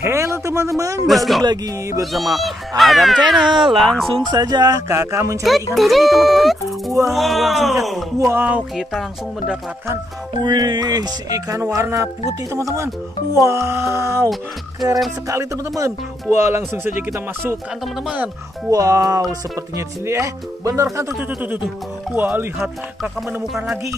Hello teman-teman, balik go. lagi bersama Adam Channel. Langsung saja kakak mencari ikan lagi teman-teman. Wow, langsung saja. Wow, kita langsung mendapatkan wih si ikan warna putih teman-teman. Wow, keren sekali teman-teman. Wah, langsung saja kita masukkan teman-teman. Wow, sepertinya di sini eh bener kan tuh tuh tuh tuh tuh. tuh. Wah, lihat kakak menemukan lagi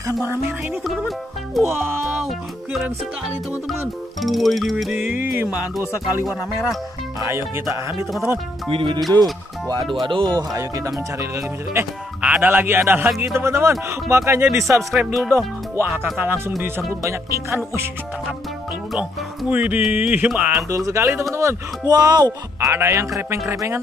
ikan warna merah ini teman-teman. Wow, keren sekali teman-teman. Widih widih, mantul sekali warna merah. Ayo kita ambil teman-teman. Widih widih widih. Waduh waduh, ayo kita mencari lagi mencari. Eh, ada lagi ada lagi teman-teman. Makanya di subscribe dulu dong. Wah, kakak langsung disambut banyak ikan. Wih, tangkap dulu dong. Widih, mantul sekali teman-teman. Wow, ada yang krepeng-krepengan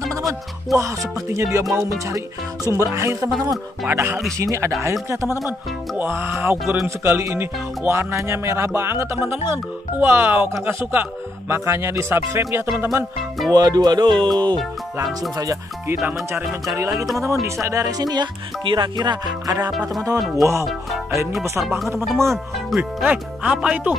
teman-teman. Wah, sepertinya dia mau mencari sumber air teman-teman. Padahal di sini ada airnya teman-teman. Wow, keren sekali ini. Warnanya merah banget teman-teman. Wow, kakak suka. Makanya di subscribe ya teman-teman. Waduh, waduh. Langsung saja kita mencari-mencari lagi teman-teman di daerah sini ya. Kira-kira ada apa teman-teman? Wow, airnya besar banget teman-teman. Wih, eh apa itu?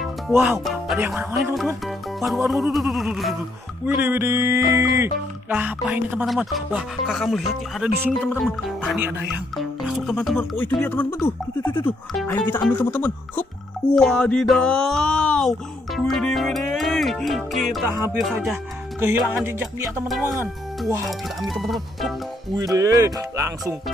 Wow, ada yang warna-warni teman-teman. Waduh, waduh, waduh, waduh, waduh, waduh, waduh. Widih, widih. Apa ini teman-teman? Wah, kakak melihatnya ada di sini teman-teman. Tadi ada yang masuk teman-teman. Oh, itu dia teman-teman tuh. Tuh, tuh, tuh, tuh. Ayo kita ambil teman-teman. Hup. Wadidaw. Widih, widih. Kita hampir saja kehilangan jejak dia teman-teman. Wow, kita ambil teman-teman. Hup. Widih, langsung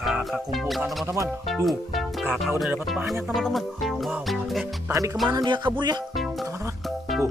kakak kumpulkan teman-teman. Tuh, kakak udah dapat banyak teman-teman. Wow, eh tadi ke mana dia kabur ya? Teman-teman. Tuh,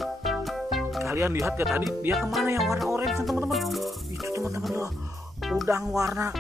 kalian lihat ya tadi dia ke mana yang warna orange teman-teman? Itu teman-teman loh udang warna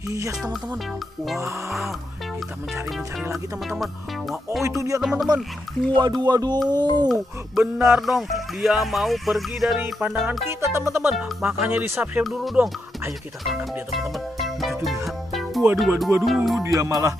hias teman-teman. Wow. Kita mencari mencari lagi teman-teman. Wah oh itu dia teman-teman. Waduh waduh. Benar dong. Dia mau pergi dari pandangan kita teman-teman. Makanya di subscribe dulu dong. Ayo kita tangkap dia teman-teman. Itu tuh lihat waduh waduh waduh. Dia malah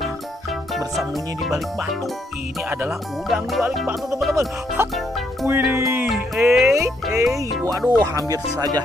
bersembunyi di balik batu ini adalah udang di balik batu teman-teman Hap. Widih, eh, eh, waduh, hampir saja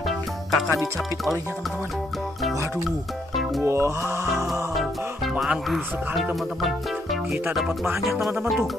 kakak dicapit olehnya teman-teman. Waduh, wow, mantul sekali teman-teman. Kita dapat banyak teman-teman tuh.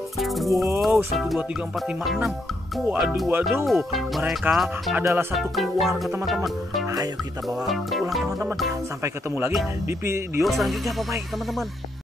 Wow, satu dua tiga empat lima enam. Waduh, waduh, mereka adalah satu keluarga teman-teman. Ayo kita bawa pulang teman-teman. Sampai ketemu lagi di video selanjutnya, bye bye teman-teman.